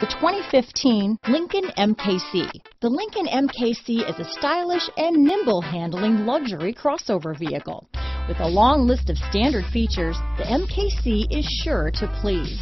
The 2015 Lincoln MKC. The Lincoln MKC is a stylish and nimble handling luxury crossover vehicle. With a long list of standard features, the MKC is sure to please.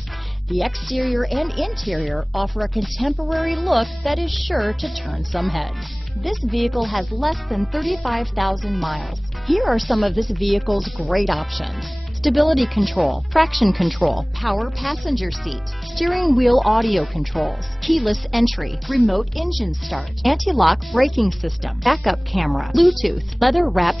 The exterior and interior offer a contemporary look that is sure to turn some heads. This vehicle has less than 35,000 miles. Here are some of this vehicle's great options stability control, traction control, power passenger seat, steering wheel audio controls, keyless entry, remote engine start, anti-lock braking system, backup camera, Bluetooth, leather wrapped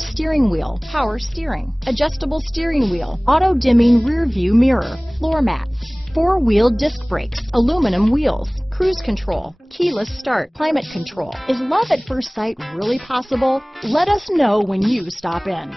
steering wheel, power steering, adjustable steering wheel, auto dimming rear view mirror, floor mats, four-wheel disc brakes, aluminum wheels, cruise control, keyless start, climate control. Is love at first sight really possible? Let us know when you stop in.